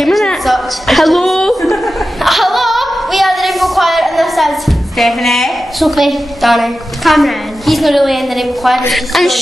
Wait a minute. Such. Hello. Hello, we are the Rainbow Choir, and this is Stephanie. Sophie, Danny, Cameron. He's not really in the Rainbow Choir. He's just And doing-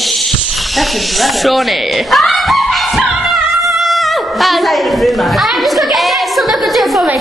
That's his brother. Shaunni. Ah, He's out of the room, man. I'm just gonna get this so they can do it for me.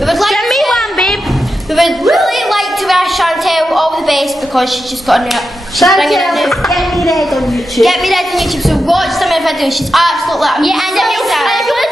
We would like to Give me one, babe. We would really like to wish Chantelle all the best because she's just got a new. She's bringing new. getmered on YouTube. Get me ready on YouTube. So watch some of her videos. She's absolutely amazing. Yeah, and if you, and if you want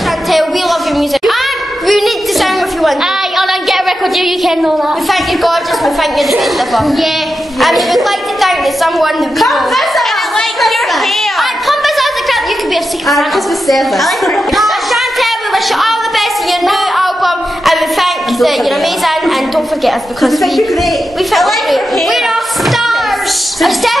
to sing with you one day. Aye, and get a record deal, you can know that. We that. think you're gorgeous, we you're the best. Yeah. And we would like to thank that someone we Come visit us. I like your hair. And come visit us at Crap. You could be a secret ah, fan. Christmas service. So Chantelle, we wish you all the best in your new album and we think don't uh, that you're amazing and don't forget us because We you're great. We I like we're your great. hair. We are all stars. I.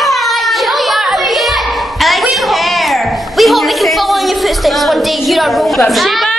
We. Oh, I like your hope- hair. We And hope we can follow in your footsteps one day. You're a role model. Sheba